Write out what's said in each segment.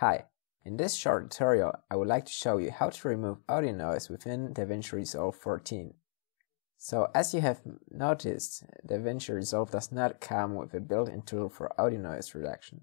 Hi, in this short tutorial I would like to show you how to remove audio noise within DaVinci Resolve 14. So as you have noticed, DaVinci Resolve does not come with a built-in tool for audio noise reduction.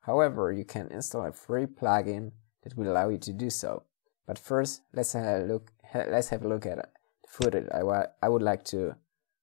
However, you can install a free plugin that will allow you to do so. But first, let's have a look, let's have a look at the footage I, I would like to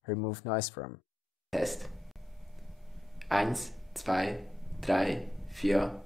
remove noise from. Test. 1, 2, 3, 4,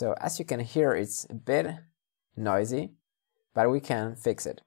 So as you can hear, it's a bit noisy, but we can fix it.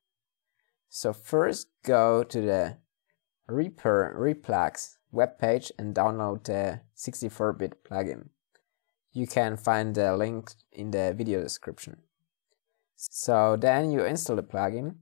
So first go to the Reaper ReaPlugs webpage and download the 64-bit plugin. You can find the link in the video description. So then you install the plugin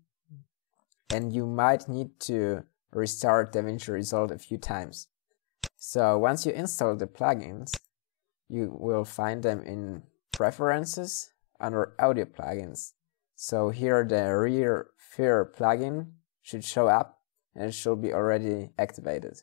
and you might need to restart DaVinci Resolve a few times. So once you install the plugins, you will find them in preferences under audio plugins. So here the rear fair plugin should show up and it should be already activated.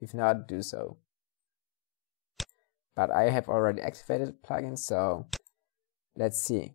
If not, do so. But I have already activated plugin, so let's see.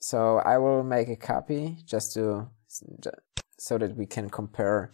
So I will make a copy just to so that we can compare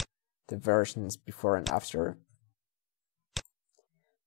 the versions before and after.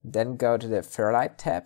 Then go to the Fairlight tab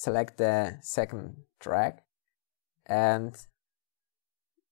select the second track and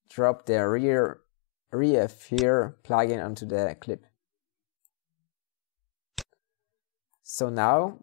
drop the rear ReaFIR plugin onto the clip. So now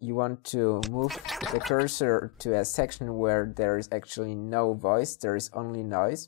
you want to move the cursor to a section where there is actually no voice, there is only noise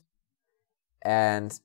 and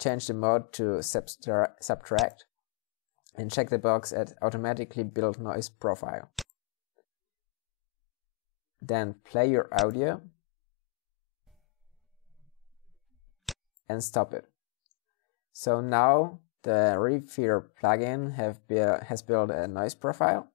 change the mode to subtract and check the box at automatically build noise profile. Then play your audio and stop it. So now the ReaFIR plugin have has built a noise profile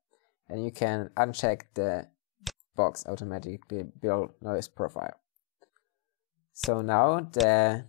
and you can uncheck the box automatically build noise profile. So now the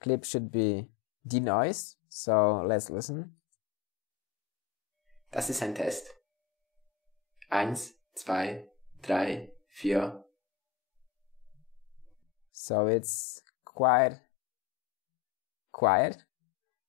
clip should be denoised. So let's listen. Das ist ein Test. Eins, zwei, drei, vier. So it's quite quiet.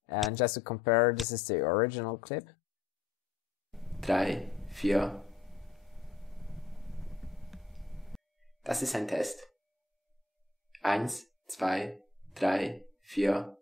And just to compare, this is the original clip. Drei, vier. Das ist ein Test. Eins, zwei, drei, vier.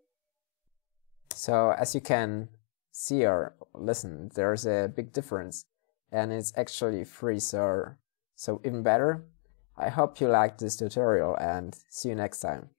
So as you can see or listen, there's a big difference and it's actually free so so even better. I hope you liked this tutorial and see you next time.